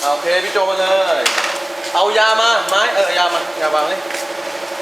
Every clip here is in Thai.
เอาโอเคพี่โจมาเลย เอายามาไม้เออยามายาวางเลย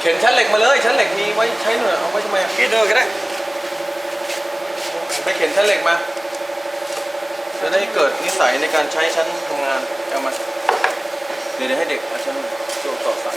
เข็นชั้นเหล็กมาเลยชั้นเหล็กมีไว้ใช้หน่อยเอาไว้ทำไมอะคิดดูก็ได้ไปเข็นชั้นเหล็กมาจะได้เกิดนิสัยในการใช้ชั้นทำงานเอามาเดี๋ยวเดี๋ยวให้เด็กเอาชั้นโจต่อสาย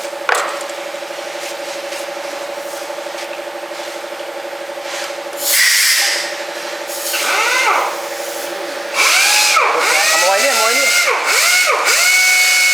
เอามาไว้เนี่ยเอามาไว้เนี่ย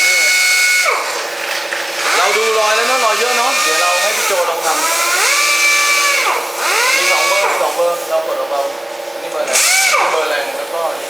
นี่เราดูรอยแล้วเนาะรอยเยอะเนาะ เดี๋ยวเราให้พี่โจลองทำ มีสองเบอร์มีสองเบอร์ เรากดเบาๆอันนี้เบอร์อะไรนี่เบอร์แรงแล้วก็อันนี้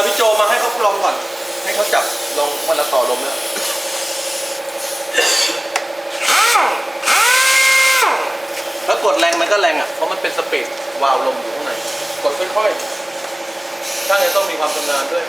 อะพี่โจมาให้เขาลองก่อน ให้เขาจับลองวันละต่อลมแล้วถ้ากดแรงมันก็แรงอะ เพราะมันเป็นสปีดวาล์วลมอยู่ข้างใน กดค่อยๆช่างจะต้องมีความชำนาญด้วย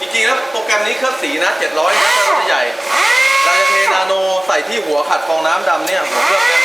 จริงๆแล้วโปรแก รมนี้เคลือบสีนะ700นะเครื่องจะใหญ่ เราจะเทนาโนใส่ที่หัวขัดฟองน้ำดำเนี่ยหัวเครื่องเนี่ย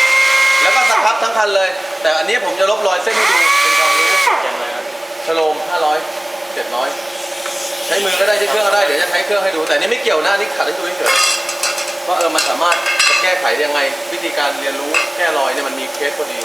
แล้วก็สครับทั้งคันเลย แต่อันนี้ผมจะลบรอยเส้นให้ดูเป็นความรู้อย่างไรครับชโลม500 700ใช้มือก็ได้ใช้เครื่องก็ได้เดี๋ยวจะใช้เครื่องให้ดู แต่อันนี่ไม่เกี่ยวนะอันนี่ขัดให้ดูเฉยๆว่าเออมันสามารถจะแก้ไขยังไง วิธีการเรียนรู้แก้รอยเนี่ยมันมีเคสพอดี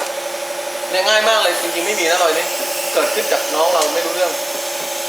เนี่ยง่ายมากเลยจริงๆไม่มีนะรอยนี้เกิดขึ้นจากน้องเราไม่รู้เรื่อง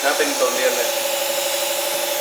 นะเป็นบทเรียนเลย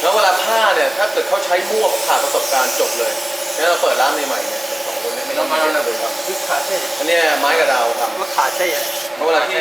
แล้วเวลาผ้าเนี่ยถ้าเกิดเขาใช้มั่วขาดประสบการณ์จบเลยงั้นเราเปิดร้านใหม่ๆเนี่ยสองคนเนี่ยไม่ต้องมาเลยครับคือขาดใช่อันเนี้ยไม้กระดาวทว่าขาดใช่ไหมำเพราะเวลาที่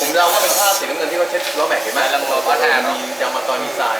ผมเดาว่าเป็นผ้าสีน้ำเงินที่เขาเช็ดล้อแม็กเห็นไหมแล้วเราก็แทนมียางมาตอยมีทราย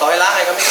ต่อให้ล้างไงก็ไม่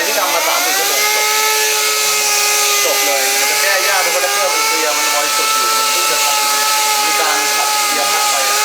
อะไรที่ทำมาสามสี่ชั่วโมงจบจบเลยมันจะแก้ยากเพราะว่าเครื่องมันเคลียร์มันรอยสุดอยู่มันเพิ่งจะขัดมีการขัดเคลียร์พักไปอะท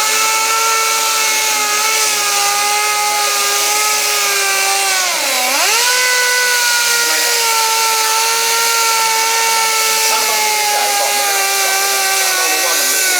ำไมนะ ช่างต้องมีนิสัยบอกไม่ได้บอกไม่ได้ช่างต้องรู้ว่ามันไม่ดี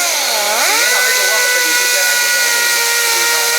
สิ่งที่ทำให้รู้ว่ามันจะดีที่แค่ไหนจะให้ดู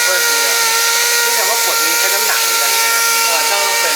เพื่อนเนี่ยนี่แต่ว่ากดมีใช้น้ำหนักเหมือนกันนะ เออช่างต้องเป็น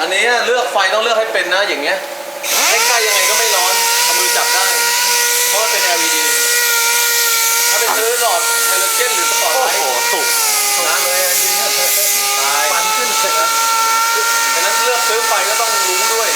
อันนี้เลือกไฟต้องเลือกให้เป็นนะอย่างเงี้ยให้ใกล้ยังไงก็ไม่ร้อนเอามือจับได้ เพราะว่าเป็น LED ถ้าไปซื้อหลอดไฮโดรเจนหรือสปอตไลท์สุกนะเลยจริงๆตายฟันขึ้นเลยดังนั้นเลือกซื้อไฟก็ต้องรู้ด้วย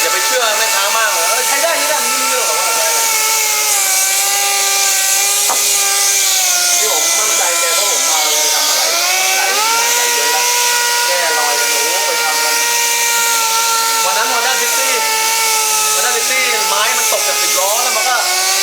อย่าไปเชื่อแม่ค้ามากเลยเออใช้ได้ใช้ได้ไม่รู้เรื่องหรอกว่าอะไรนี่ผมมั่นใจแกเพราะผมพาเลยทำมาหลายหลายหลายเดือนแล้วแก้รอยกันโอ้โหไปทำกันวันนั้นฮอนด้าซิตี้ฮอนด้าซิตี้ไม้มันตกจากสิบล้อแล้วมันก็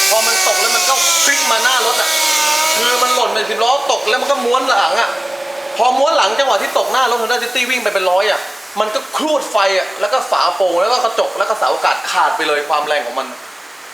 พอมัน ตกแล้วมันก็พลิกมาหน้ารถอะคือมันหล่นเป็นสิบล้อตกแล้วมันก็ม้วนหลังอะพอม้วนหลังจังหวะที่ตกหน้ารถ Honda City วิ่งไปเป็นร้อยอะมันก็ครูดไฟอะแล้วก็ฝาโปร่งแล้วก็กระจกแล้วก็เสาอากาศขาดไปเลยความแรงของมัน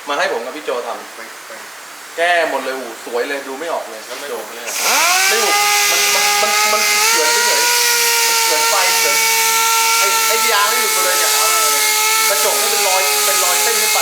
มาให้ผมกับพี่โจทำแก้หมดเลยอู๋สวยเลยดูไม่ออกเลยพี่โจเลยไม่หูมันมันมันมันเฉือนเฉยมันเฉือนไฟเฉือนไอ้ไอ้ยางนี่หลุดไปเลยเนี่ยเอาอะไรเนี่ยกระจกนี่เป็นรอยเป็นรอยเส้นขึ้นไป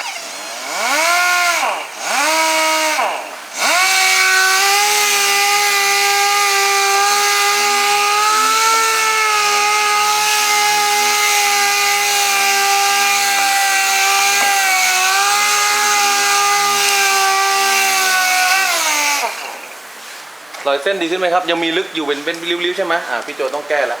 รอยเส้นดีขึ้นไหมครับ ยังมีลึกอยู่เป็นเป็นริ้วๆใช่ไหมอ่าพี่โจต้องแก้แล้ว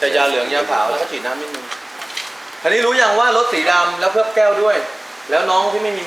แต่ยาเหลืองยาขาวแล้วก็ฉีดน้ำนิดนึงทีนี้รู้ยังว่ารถสีดำแล้วเคลือบแก้วด้วย แล้วน้องที่ไม่มี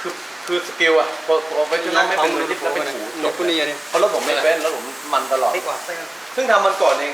คือคือสกิลอะพอพอไปจุดนั้นไม่เป็นมือที่แล้วเป็นหูจ Nó บ cũng đi này. เพราะรถผมไม่เป็นแล้วผมมันตลอด Cái quả xe. เพิ่งทำมันก่อนเอง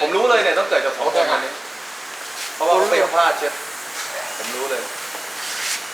ผมรู้เลยเนี่ยต้องเกิดจากสองคนนี้เพราะว่าเขาไปพลาดเช็ดผมรู้เลย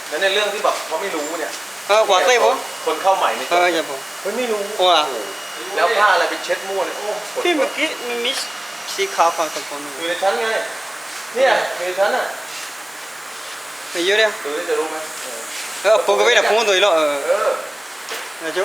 แล้วในเรื่องที่แบบเขาไม่รู้เนี่ย Ờ, quả xe bố. คนเข้าใหม่เนี่ย Ờ, dạ bố. เฮ้ยไม่รู้โอ้อะโโหแล้วผ้าอะไรไปเช็ดมั่วเนี่ยโอ้ปวด Cái หัว mà cái mix xí khao khao tập con อยู่ này. ในชั้นไงเนี่ยอยู่ในชั้นอะ Mày vô đây. ดูนี่จะรู้ไหม Ờ, phố cái là phố rồi đó. เอ Ờ, อ là chú.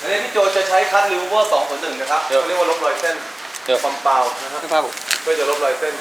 อันนี้พี่โจจะใช้คัตริวเวอร์สองส่วนหนึ่งนะครับเขาเรียกว่าลบรอยเส้นเดี๋ยวความเปล่านะฮะ Cái pha bố. เพื่อจะลบรอยเส้น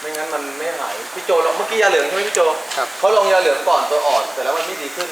ไม่งั้นมันไม่หายพี่โจลองเมื่อกี้ยาเหลืองใช่ไหมพี่โจครับ เขาลองยาเหลืองก่อนตัวอ่อนแต่แล้วมันไม่ดีขึ้น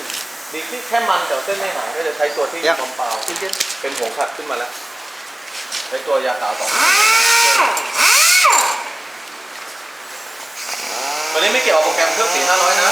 ดีขึ้นแค่มันแต่เส้นไม่หายก็จะใช้ตัวที่ยัมีงความเปล่า Xin tiến. เป็นผงขัดขึ้นมาแล้วใช้ตัวยาขาวสองวันนี้ไม่เกี่ยวกับโปรแกรมเครื่องสี่ห้าร้อยนะ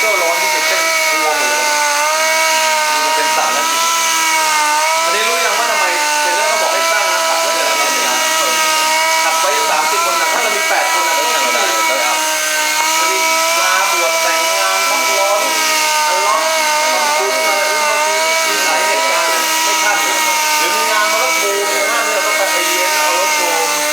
这个楼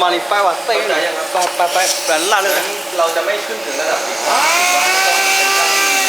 มันมานี่ป้าวะเต้นเลยไปไปไปแปลนล่าเลยงั้นะเราจะไม่ขึ้นถึงระดับสีฟ้าสีฟ้าต้องเป็นช่างที่มี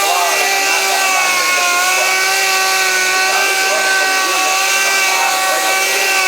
เพราะว่าแรงงานจะมาขึ้นจะสูงกว่าสีฟ้ารู้สึกว่ามันคงมีเรื่อ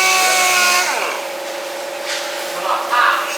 ามตายไว้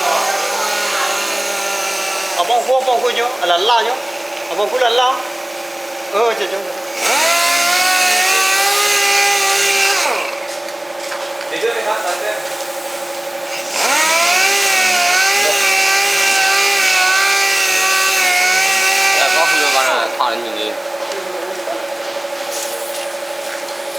หมดเลยเอาบ้องหับ้องหัวเนาะอะไรล่าเนาะเอาบ้องหัวล่าเออจะจัง Yo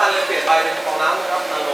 เดี๋ยวเครื่องทั้งคันเลยเปลี่ยนใบเป็นฟองน้ำนะครับนาโน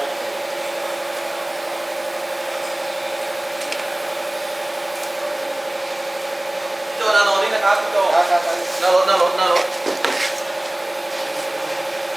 พี่โจนาโนนี่นะครับพี่โจครับครับหน้ารถหน้ารถหน้ารถ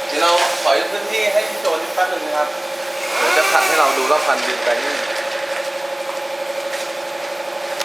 เดี๋ยวเราถอยพื้นที่ให้พี่โจนิดแป๊บหนึงนะครับเดี๋ยวจะขัดให้เราดูรอบคันดึงไปนี่